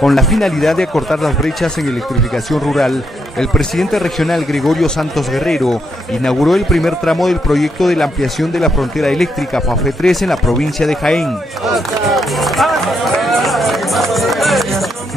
Con la finalidad de acortar las brechas en electrificación rural, el presidente regional Gregorio Santos Guerrero inauguró el primer tramo del proyecto de la ampliación de la frontera eléctrica FAFE 3 en la provincia de Jaén.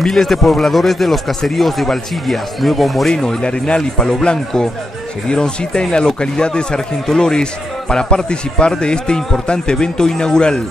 Miles de pobladores de los caseríos de Valsillas, Nuevo Moreno, El Arenal y Palo Blanco se dieron cita en la localidad de Sargento Lores para participar de este importante evento inaugural.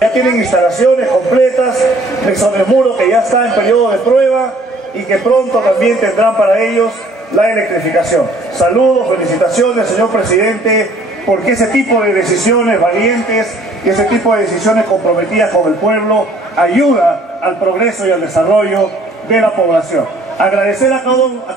Ya tienen instalaciones completas, el Muro que ya está en periodo de prueba y que pronto también tendrán para ellos la electrificación. Saludos, felicitaciones, señor presidente, porque ese tipo de decisiones valientes y ese tipo de decisiones comprometidas con el pueblo ayuda al progreso y al desarrollo de la población. Agradecer a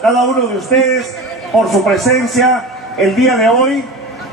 cada, uno de ustedes por su presencia el día de hoy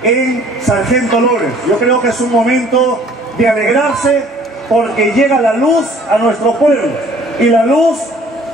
en Sargento Lores. Yo creo que es un momento de alegrarse porque llega la luz a nuestro pueblo. Y la luz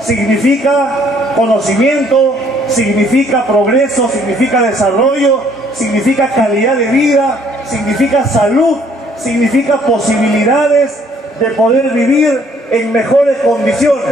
significa conocimiento, significa progreso, significa desarrollo, significa calidad de vida, significa salud, significa posibilidades de poder vivir en mejores condiciones.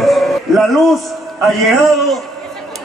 La luz ha llegado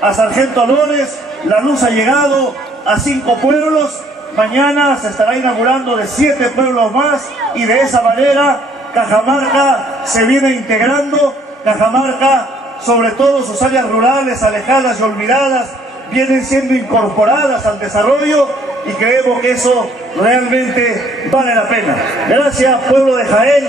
a Sargento Alones, la luz ha llegado a cinco pueblos Mañana se estará inaugurando de siete pueblos más y de esa manera Cajamarca se viene integrando. Cajamarca, sobre todo sus áreas rurales, alejadas y olvidadas, vienen siendo incorporadas al desarrollo y creemos que eso realmente vale la pena. Gracias pueblo de Jaén,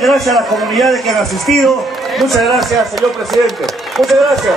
gracias a las comunidades que han asistido. Muchas gracias, señor presidente. Muchas gracias.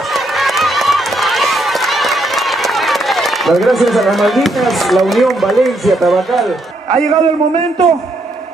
Gracias a las Malvinas, la Unión Valencia, Tabacal. Ha llegado el momento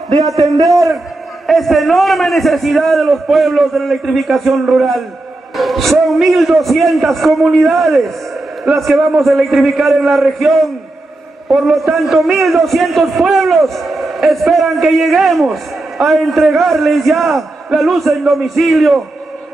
de atender esta enorme necesidad de los pueblos de la electrificación rural. Son 1.200 comunidades las que vamos a electrificar en la región. Por lo tanto, 1.200 pueblos esperan que lleguemos a entregarles ya la luz en domicilio.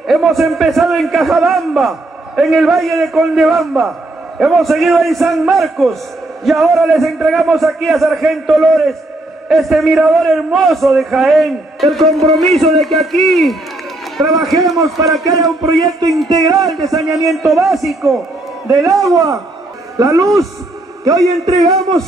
Hemos empezado en Cajabamba, en el Valle de Condebamba, Hemos seguido en San Marcos y ahora les entregamos aquí a Sargento Lores este mirador hermoso de Jaén. El compromiso de que aquí trabajemos para que haya un proyecto integral de saneamiento básico del agua, la luz que hoy entregamos.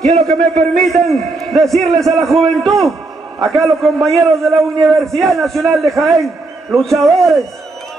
Quiero que me permitan decirles a la juventud, acá los compañeros de la Universidad Nacional de Jaén, luchadores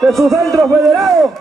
de su centro federado,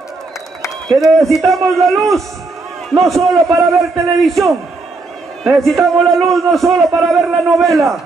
que necesitamos la luz no solo para ver televisión, necesitamos la luz no solo para ver la novela,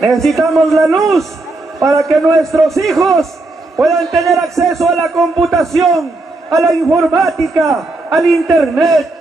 necesitamos la luz para que nuestros hijos puedan tener acceso a la computación, a la informática, al internet,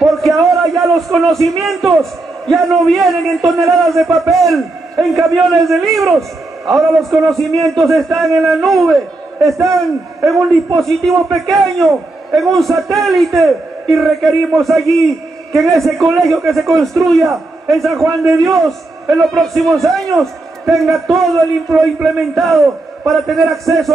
porque ahora ya los conocimientos ya no vienen en toneladas de papel, en camiones de libros, ahora los conocimientos están en la nube, están en un dispositivo pequeño en un satélite y requerimos allí que en ese colegio que se construya en San Juan de Dios en los próximos años tenga todo el implementado para tener acceso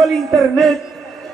al internet.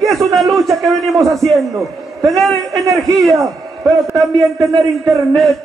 Y es una lucha que venimos haciendo. Tener energía, pero también tener internet.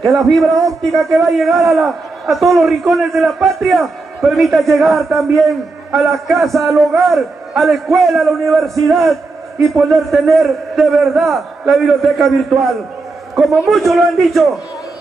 Que la fibra óptica que va a llegar a, la, a todos los rincones de la patria permita llegar también a la casa, al hogar, a la escuela, a la universidad y poder tener de verdad la biblioteca virtual. Como muchos lo han dicho,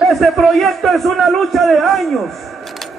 este proyecto es una lucha de años.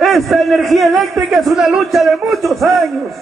Esta energía eléctrica es una lucha de muchos años.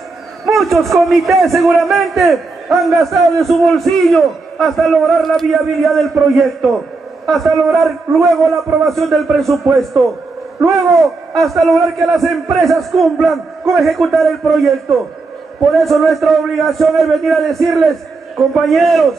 Muchos comités seguramente han gastado de su bolsillo hasta lograr la viabilidad del proyecto, hasta lograr luego la aprobación del presupuesto, luego hasta lograr que las empresas cumplan con ejecutar el proyecto. Por eso nuestra obligación es venir a decirles Compañeros,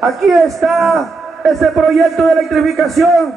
aquí está este proyecto de electrificación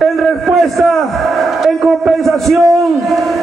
en respuesta,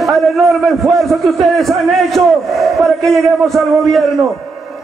al enorme esfuerzo que ustedes han hecho para que lleguemos al gobierno.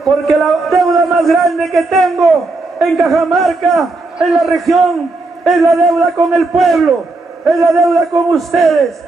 Porque la deuda más grande que tengo en Cajamarca, en la región, es la deuda con el pueblo, es la deuda con ustedes.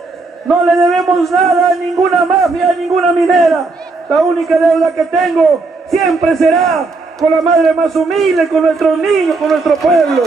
No le debemos nada a ninguna mafia, a ninguna minera. La única deuda que tengo siempre será con la madre más humilde, con nuestros niños, con nuestro pueblo.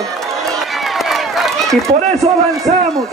Y por eso avanzamos,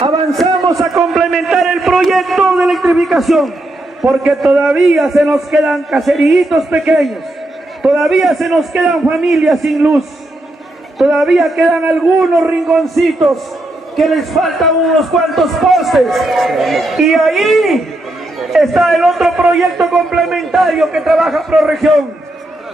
avanzamos a complementar el proyecto de electrificación, porque todavía se nos quedan caserillitos pequeños, todavía se nos quedan familias sin luz, todavía quedan algunos rinconcitos que les faltan unos cuantos postes. Y ahí está el otro proyecto complementario que trabaja ProRegión.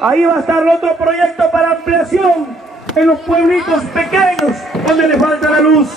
Ahí va a estar el otro proyecto para ampliación en los pueblitos pequeños donde le falta la luz.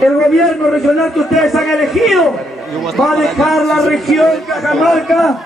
El gobierno regional que ustedes han elegido va a dejar la región Cajamarca.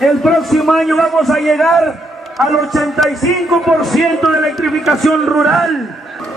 El próximo año vamos a llegar al 85% de electrificación rural.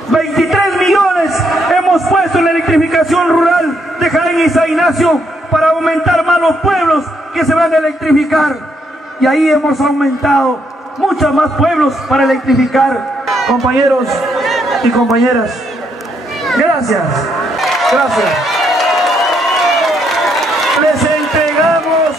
23 millones hemos puesto en la electrificación rural de Jaén y San Ignacio para aumentar más los pueblos que se van a electrificar. Y ahí hemos aumentado muchos más pueblos para electrificar. Compañeros y compañeras, gracias. Gracias. Les entregamos,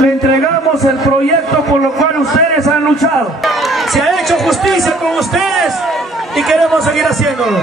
le entregamos el proyecto por lo cual ustedes han luchado. Se ha hecho justicia con ustedes y queremos seguir haciéndolo.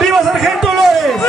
¡Viva Sargento López!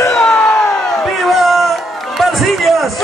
¡Viva Barcillas!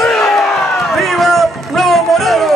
¡Viva Nuevo Moreno!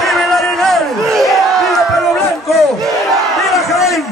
¡Viva el Arenal! ¡Viva Palo Blanco! ¡Viva Jaén!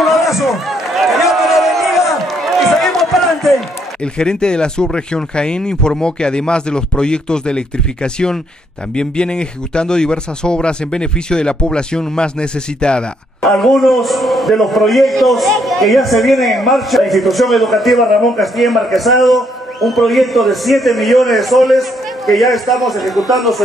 Un abrazo. Que Dios te lo bendiga y seguimos para adelante. El gerente de la subregión Jaén informó que además de los proyectos de electrificación, también vienen ejecutando diversas obras en beneficio de la población más necesitada. Algunos de los proyectos que ya se vienen en marcha, la institución educativa Ramón Castilla Marquesado, un proyecto de 7 millones de soles que ya estamos ejecutando su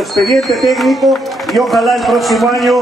expediente técnico y ojalá el próximo año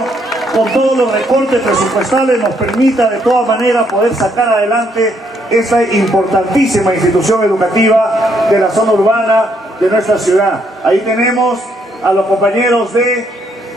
con todos los recortes presupuestales nos permita de todas maneras poder sacar adelante esta importantísima institución educativa de la zona urbana de nuestra ciudad. Ahí tenemos a los compañeros de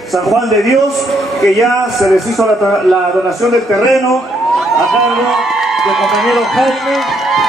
San Juan de Dios, que ya se les hizo la, la donación del terreno a cargo del compañero Jaime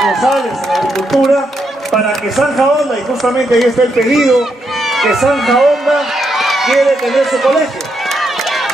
González en Agricultura, para que Sanja Honda, y justamente ahí está el pedido, que Sanja Honda quiere tener su colegio.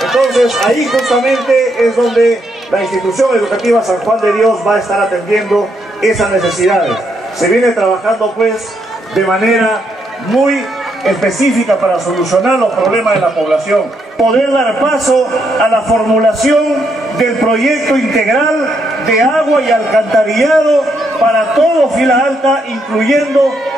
Entonces ahí justamente es donde la institución educativa San Juan de Dios va a estar atendiendo esas necesidades. Se viene trabajando pues de manera muy específica para solucionar los problemas de la población. Poder dar paso a la formulación del proyecto integral de agua y alcantarillado para todo fila alta, incluyendo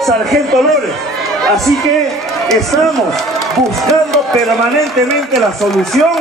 Sargento Lores. Así que estamos buscando permanentemente la solución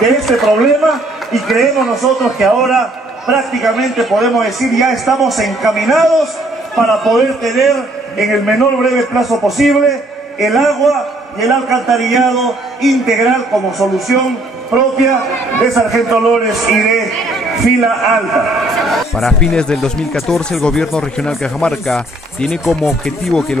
de este problema y creemos nosotros que ahora prácticamente podemos decir ya estamos encaminados para poder tener en el menor breve plazo posible el agua y el alcantarillado integral como solución propia de Sargento Lores y de fila alta. Para fines del 2014, el gobierno regional Cajamarca tiene como objetivo que el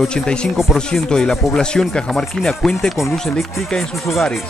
85% de la población cajamarquina cuente con luz eléctrica en sus hogares.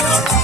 Thank you.